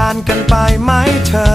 การกันไปไหมเธอ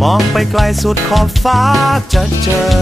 มองไปไกลสุดขอบฟ้าจะเจอ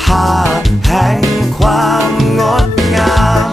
ภาพแห่งความงดงาม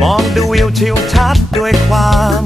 มองดูวิวทิวทัศน์ด้วยความ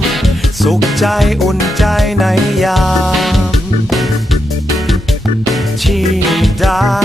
สุขใจอุ่นใจในยามที่ได้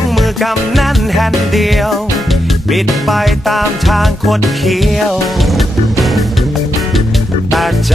องมือกำแน่นแฮนด์เดียว บิดไปตามทางคดเคี้ยว แต่ใจ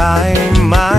ไม่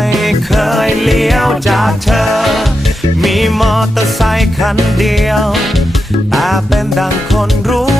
เคยเลี้ยวจากเธอ มีมอเตอร์ไซค์คันเดียว แต่เป็นดังคนรู้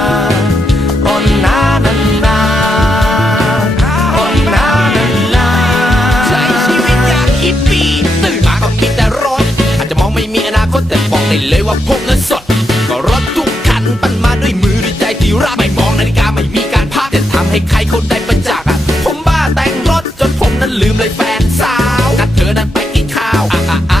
ไม่มีอนาคตแต่บอกได้เลยว่าพกเงินสด ก็รถทุกคันปั้นมาด้วยมือด้วยใจที่รักไม่มองนาฬิกาไม่มีการพักจะทำให้ใครเขาได้ประจักษ์อะผมบ้าแต่งรถจนผมนั้นลืมเลยแฟนสาวนัดเธอนั้นไปกินข้าวอะอะอะ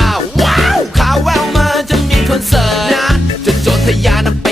อะว้าวข่าวแววมาจะมีคอนเสิร์ตนะจะโจทยานั้น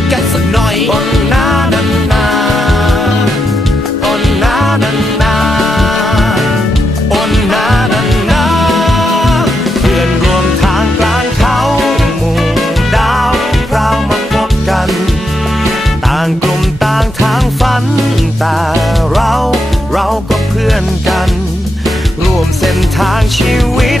เส้นทางชีวิต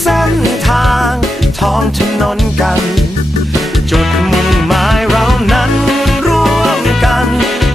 เส้นทางท้องถนนกัน จุดมุ่งหมายเรานั้น ร่วมกัน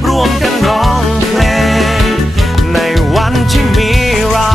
ร่วมกันร้องเพลง ในวันที่มีเรา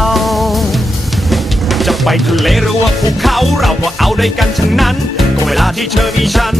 จะไปทะเลหรือว่าภูเขาเราก็เอาด้วยกันทั้งนั้น ก็เวลาที่เธอมีฉัน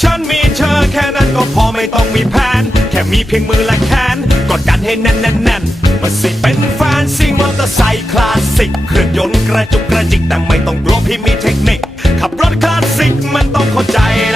ฉันมีเธอแค่นั้นก็พอไม่ต้องมีแผน ค่มีเพียงมือและแขนกดดันให้แน่นแน่นแน่นมาสิเป็นแฟนซิ่งมอเตอร์ไซค์คลาสสิกเครื่องยนต์กระจุกกระจิกแต่ไม่ต้องกลัวพี่มีเทคนิคขับรถคลาสสิกมันต้องเข้าใจนะ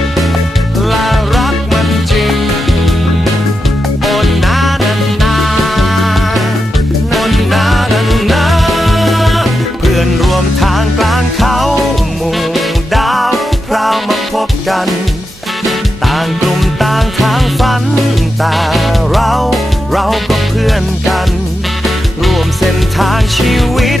ชีวิต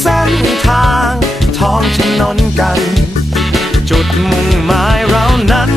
เส้นทางท้องถนนกัน จุดมุ่งหมายเรานั้น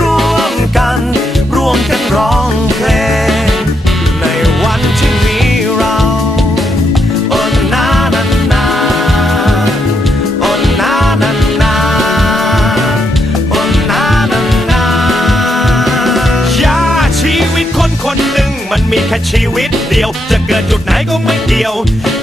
ร่วมกัน ร่วมกันร้องเพลง ในวันที่มีเราโอ้นานานาโอ้นานานาโอ้นานานายาชีวิตคนคนหนึ่งมันมีแค่ชีวิตเดียว จะเกิดจุดไหนก็ไม่ เดียว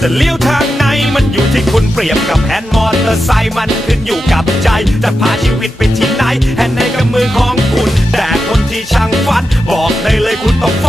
จะเลี้ยวทางไหนมันอยู่ที่คุณเปรียบกับแฮนด์มอเตอร์ไซค์มันขึ้นอยู่กับใจ จะพาชีวิตไปที่ไหนแฮนด์ในกับมือของคุณ แต่คนที่ช่างฝัน บอกได้เลยคุณต้องฟั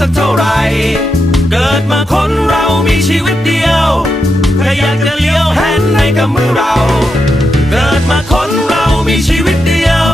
สักเท่าไหร่ เกิดมาคนเรามีชีวิตเดียวถ้าอยากจะเลี้ยวแฮนในกับมือเรา เกิดมาคนเรามีชีวิตเดียว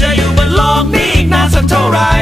จะอยู่บนโลกนี้อีกนานสักเท่าไหร่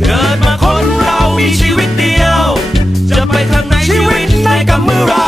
เกิดมาคนเรามีชีวิตเดียว จะไปทางไหนชีวิตในกับมือเรา